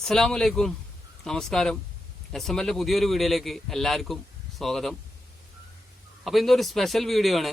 അസ്സലാമു വലൈക്കും നമസ്കാരം എസ് എം എല്ലിന്റെ പുതിയൊരു വീഡിയോയിലേക്ക് എല്ലാവർക്കും സ്വാഗതം. അപ്പോൾ ഇന്നൊരു സ്പെഷ്യൽ വീഡിയോ ആണ്.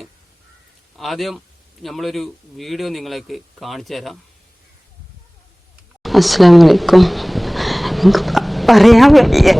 ആദ്യം നമ്മളൊരു വീഡിയോ നിങ്ങൾക്ക് കാണിച്ചു തരാം. അസ്സാം പറയാൻ വയ്യ.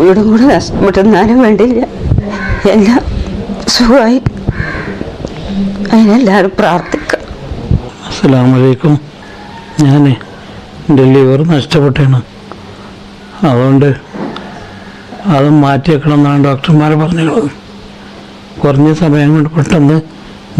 വീടും കൂടെ നഷ്ടപ്പെട്ടെന്നാലും വേണ്ടിയില്ല. എല്ലാം സുഖമായി അതിനെല്ലാവരും പ്രാർത്ഥിക്കാം. അസ്സലാമലൈക്കും. ഞാൻ എന്റെ ലിവർ നഷ്ടപ്പെട്ടാണ്. അതുകൊണ്ട് അത് മാറ്റിയേക്കണം എന്നാണ് ഡോക്ടർമാർ പറഞ്ഞിട്ടുള്ളത്. കുറഞ്ഞ സമയം കൊണ്ട് പെട്ടെന്ന്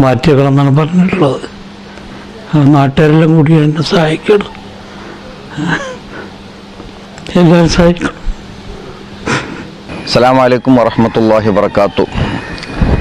മാറ്റിയേക്കണം എന്നാണ് പറഞ്ഞിട്ടുള്ളത്. ആ നാട്ടുകാരെല്ലാം കൂടി എന്നെ സഹായിക്കണം. എല്ലാവരും സഹായിക്കണം. അസ്സാം വലൈക്കും വറഹമത്തല്ലാഹി വർക്കാത്തു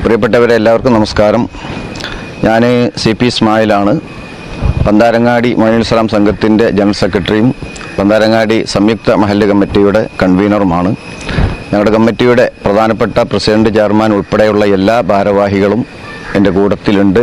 പ്രിയപ്പെട്ടവരെ എല്ലാവർക്കും നമസ്കാരം. ഞാൻ സി പി ഇസ്മായിലാണ്. പന്താരങ്ങാടി മൊയ്നുൽ സലാം സംഘത്തിന്റെ ജനറൽ സെക്രട്ടറിയും പന്താരങ്ങാടി സംയുക്ത മഹല്ല് കമ്മിറ്റിയുടെ കൺവീനറുമാണ്. ഞങ്ങളുടെ കമ്മിറ്റിയുടെ പ്രധാനപ്പെട്ട പ്രസിഡന്റ് ചെയർമാൻ ഉൾപ്പെടെയുള്ള എല്ലാ ഭാരവാഹികളും എന്റെ കൂട്ടത്തിലുണ്ട്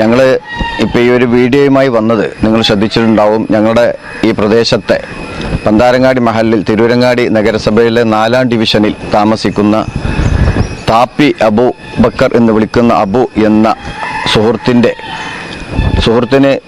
ഞങ്ങൾ ഇപ്പോൾ ഈ ഒരു വീഡിയോയുമായി വന്നത് നിങ്ങൾ ശ്രദ്ധിച്ചിട്ടുണ്ടാവും. ഞങ്ങളുടെ ഈ പ്രദേശത്തെ പന്താരങ്ങാടി മഹലിൽ തിരൂരങ്ങാടി നഗരസഭയിലെ നാലാം ഡിവിഷനിൽ താമസിക്കുന്ന താപ്പി അബു ബക്കർ എന്ന് വിളിക്കുന്ന അബു എന്ന സുഹൃത്തിന്റെ സുഹൃത്തിന്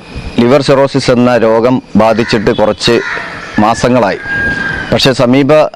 ലിവർ സിറോസിസ് എന്ന രോഗം ബാധിച്ചിട്ട് കുറച്ച് മാസങ്ങളായി. പക്ഷേ സമീപ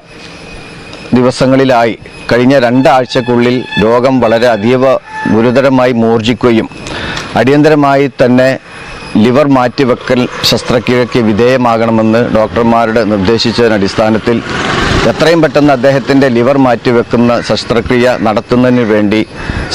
ദിവസങ്ങളിലായി. കഴിഞ്ഞ രണ്ടാഴ്ചക്കുള്ളിൽ രോഗം വളരെ അതീവ ഗുരുതരമായി മൂർജിക്കുകയും അടിയന്തരമായി തന്നെ ലിവർ മാറ്റിവെക്കൽ ശസ്ത്രക്രിയയ്ക്ക് വിധേയമാകണമെന്ന് ഡോക്ടർമാരുടെ നിർദ്ദേശിച്ചതിന് അടിസ്ഥാനത്തിൽ എത്രയും പെട്ടെന്ന് അദ്ദേഹത്തിന്റെ ലിവർ മാറ്റിവെക്കുന്ന ശസ്ത്രക്രിയ നടത്തുന്നതിന് വേണ്ടി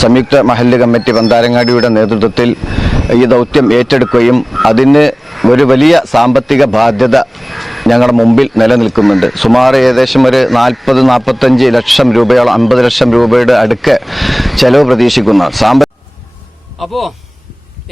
സംയുക്ത മഹല്ല് കമ്മിറ്റി പന്താരങ്ങാടിയുടെ നേതൃത്വത്തിൽ ഈ ദൗത്യം ഏറ്റെടുക്കുകയും അതിന് ഒരു വലിയ സാമ്പത്തിക ബാധ്യത ഞങ്ങളുടെ മുമ്പിൽ നിലനിൽക്കുന്നുണ്ട്. സുമാർ ഏകദേശം ഒരു നാൽപ്പത് നാൽപ്പത്തഞ്ച് ലക്ഷം രൂപയോളം അമ്പത് ലക്ഷം രൂപയുടെ അടുക്ക് ചെലവ് പ്രതീക്ഷിക്കുന്ന. സാമ്പ അപ്പോൾ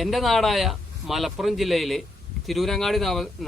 എന്റെ നാടായ മലപ്പുറം ജില്ലയിലെ തിരൂരങ്ങാടി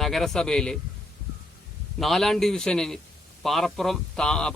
നഗരസഭയിലെ നാലാം ഡിവിഷനിൽ പാറപ്പുറം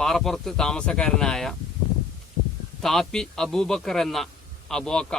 പാറപ്പുറത്ത് താമസക്കാരനായ താപ്പി അബൂബക്കർ എന്ന അബോക്ക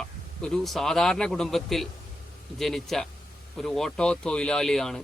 ഒരു സാധാരണ കുടുംബത്തിൽ ജനിച്ച ഒരു ഓട്ടോ തൊഴിലാളിയാണ്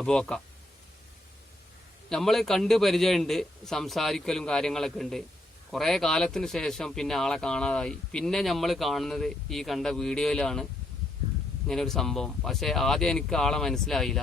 അബോക്ക നമ്മൾ കണ്ട് പരിചയമുണ്ട് സംസാരിക്കലും കാര്യങ്ങളൊക്കെ ഉണ്ട്. കുറേ കാലത്തിന് ശേഷം പിന്നെ ആളെ കാണാതായി. പിന്നെ നമ്മൾ കാണുന്നത് ഈ കണ്ട വീഡിയോയിലാണ്. ഇങ്ങനെ ഒരു സംഭവം. പക്ഷേ ആദ്യം എനിക്ക് ആളെ മനസ്സിലായില്ല.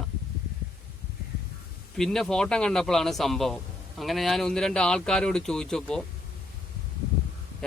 പിന്നെ ഫോട്ടോ കണ്ടപ്പോഴാണ് സംഭവം. അങ്ങനെ ഞാൻ ഒന്ന് രണ്ട് ആൾക്കാരോട് ചോദിച്ചപ്പോൾ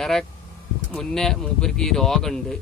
ഏറെ മുന്നേ മൂപ്പർക്ക് ഈ രോഗമുണ്ട്.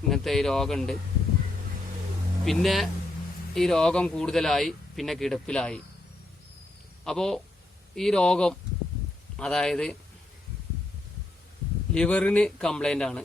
ഇങ്ങനത്തെ ഈ രോഗമുണ്ട്. പിന്നെ ഈ രോഗം കൂടുതലായി പിന്നെ കിടപ്പിലായി. അപ്പോൾ ഈ രോഗം അതായത് ലിവറിന് കംപ്ലൈന്റ് ആണ്.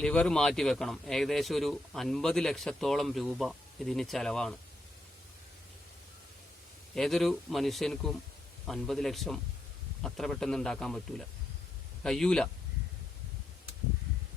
ലിവർ മാറ്റി വെക്കണം. ഏകദേശം ഒരു അൻപത് ലക്ഷത്തോളം രൂപ ഇതിന് ചെലവാണ്. ഏതൊരു മനുഷ്യർക്കും അൻപത് ലക്ഷം അത്ര പെട്ടെന്ന് ഉണ്ടാക്കാൻ പറ്റൂല. കഴിയൂല.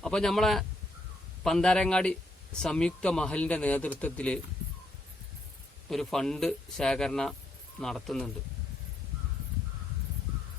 അപ്പോൾ നമ്മളെ പന്താരങ്ങാടി സംയുക്ത മഹലിന്റെ നേതൃത്വത്തിൽ ഒരു ഫണ്ട് ശേഖരണ നടത്തുന്നുണ്ട്.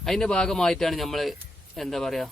അതിന്റെ ഭാഗമായിട്ടാണ് നമ്മൾ എന്താ പറയാ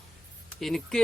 എനിക്ക്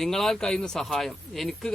നിങ്ങളാൽ കഴിയുന്ന സഹായം. എനിക്ക്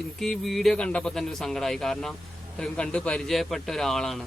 എനിക്ക് ഈ വീഡിയോ കണ്ടപ്പോൾ തന്നെ ഒരു സങ്കടമായി കാരണം ഇത്രയും കണ്ട് പരിചയപ്പെട്ട ഒരാളാണ്.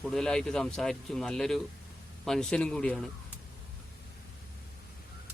കൂടുതലായിട്ട് സംസാരിച്ചും നല്ലൊരു മനുഷ്യനും കൂടിയാണ്.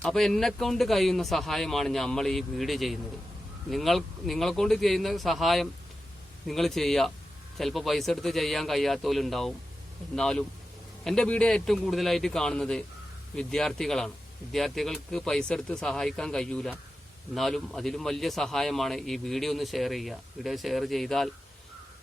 അപ്പൊ എന്നെ കൊണ്ട് കഴിയുന്ന സഹായമാണ് നമ്മൾ ഈ വീഡിയോ ചെയ്യുന്നത്. നിങ്ങൾ നിങ്ങളെ കൊണ്ട് ചെയ്യുന്ന സഹായം നിങ്ങൾ ചെയ്യുക. ചിലപ്പോൾ പൈസ എടുത്ത് ചെയ്യാൻ കഴിയാത്തവരുണ്ടാവും. എന്നാലും എന്റെ വീഡിയോ ഏറ്റവും കൂടുതലായിട്ട് കാണുന്നത് വിദ്യാർത്ഥികളാണ്. വിദ്യാർത്ഥികൾക്ക് പൈസ എടുത്ത് സഹായിക്കാൻ കഴിയൂല. എന്നാലും അതിലും വലിയ സഹായമാണ് ഈ വീഡിയോ ഒന്ന് ഷെയർ ചെയ്യുക. വീഡിയോ ഷെയർ ചെയ്താൽ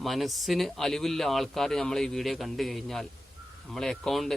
മനസ്സിന് അലിവില്ല ആൾക്കാർ നമ്മൾ ഈ വീഡിയോ കണ്ടു കഴിഞ്ഞാൽ. നമ്മളെ അക്കൗണ്ട്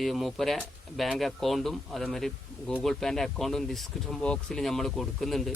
ഈ മൂപ്പരെ ബാങ്ക് അക്കൗണ്ടും അതേമാതിരി ഗൂഗിൾ പേന്റെ അക്കൗണ്ടും ഡിസ്ക്രിപ്ഷൻ ബോക്സിൽ നമ്മൾ കൊടുക്കുന്നുണ്ട്.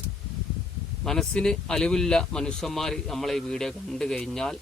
മനസ്സിന് അലിവില്ല മനുഷ്യന്മാർ നമ്മളെ ഈ വീഡിയോ കണ്ടു കഴിഞ്ഞാൽ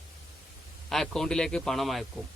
ആ അക്കൗണ്ടിലേക്ക് പണം അയക്കും.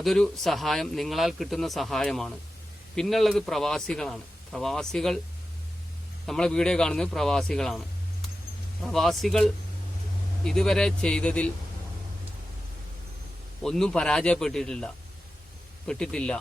അതൊരു സഹായം നിങ്ങളാൽ കിട്ടുന്ന സഹായമാണ്. പിന്നുള്ളത് പ്രവാസികളാണ്. പ്രവാസികൾ നമ്മളെ വീഡിയോ കാണുന്നത് പ്രവാസികളാണ്. പ്രവാസികൾ ഇതുവരെ ചെയ്തതിൽ ഒന്നും പരാജയപ്പെട്ടിട്ടില്ല. പെട്ടിട്ടില്ല.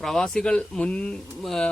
പ്രവാസികൾ മുൻ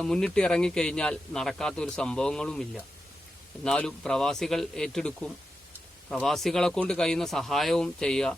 മുന്നിട്ട് ഇറങ്ങിക്കഴിഞ്ഞാൽ നടക്കാത്ത ഒരു സംഭവങ്ങളുമില്ല. എന്നാലും പ്രവാസികൾ ഏറ്റെടുക്കും. പ്രവാസികളെ കൊണ്ട് കഴിയുന്ന സഹായവും ചെയ്യുക.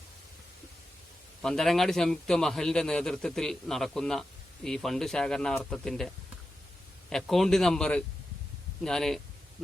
പന്തരങ്ങാടി സംയുക്ത മഹലിന്റെ നേതൃത്വത്തിൽ നടക്കുന്ന ഈ ഫണ്ട് ശേഖരണാർത്ഥത്തിന്റെ അക്കൗണ്ട് നമ്പർ ഞാൻ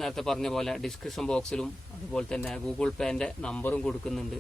നേരത്തെ പറഞ്ഞ പോലെ ഡിസ്ക്രിപ്ഷൻ ബോക്സിലും അതുപോലെ തന്നെ ഗൂഗിൾ പേന്റെ നമ്പറും കൊടുക്കുന്നുണ്ട്.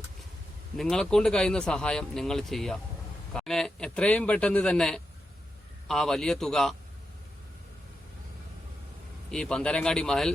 നിങ്ങളെ കൊണ്ട് കഴിയുന്ന സഹായം നിങ്ങൾ ചെയ്യുക. അങ്ങനെ എത്രയും പെട്ടെന്ന് തന്നെ ആ വലിയ തുക ഈ പന്തരങ്ങാടി മഹൽ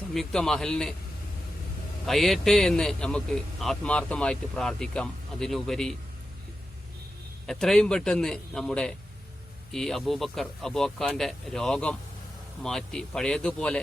സംയുക്ത മഹലിന് കയ്യേട്ടെ എന്ന് നമുക്ക് ആത്മാർത്ഥമായിട്ട് പ്രാർത്ഥിക്കാം. അതിനുപരി എത്രയും പെട്ടെന്ന് നമ്മുടെ ഈ അബൂബക്കർ അബൂബക്കാന്റെ രോഗം മാറ്റി പഴയതുപോലെ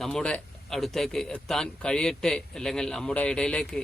നമ്മുടെ അടുത്തേക്ക് എത്താൻ കഴിയട്ടെ അല്ലെങ്കിൽ നമ്മുടെ ഇടയിലേക്ക്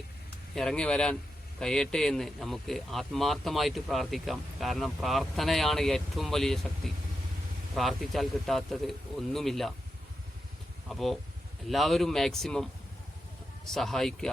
ഇറങ്ങി വരാൻ കഴിയട്ടെ എന്ന് നമുക്ക് ആത്മാർത്ഥമായിട്ട് പ്രാർത്ഥിക്കാം. കാരണം പ്രാർത്ഥനയാണ് ഏറ്റവും വലിയ ശക്തി. പ്രാർത്ഥിച്ചാൽ കിട്ടാത്തത് ഒന്നുമില്ല. അപ്പോൾ എല്ലാവരും മാക്സിമം സഹായിക്കുക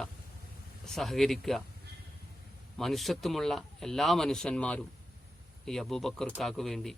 സഹകരിക്കുക. മനുഷ്യത്വമുള്ള എല്ലാ മനുഷ്യന്മാരും ഈ അബൂബക്കർക്കാക്ക് വേണ്ടി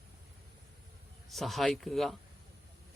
സഹായിക്കുക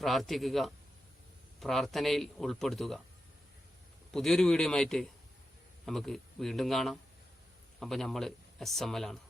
പ്രാർത്ഥിക്കുക പ്രാർത്ഥനയിൽ ഉൾപ്പെടുത്തുക. പുതിയൊരു വീഡിയോയുമായിട്ട് നമുക്ക് വീണ്ടും കാണാം. അപ്പോൾ നമ്മൾ എസ് എം എൽ ആണ്.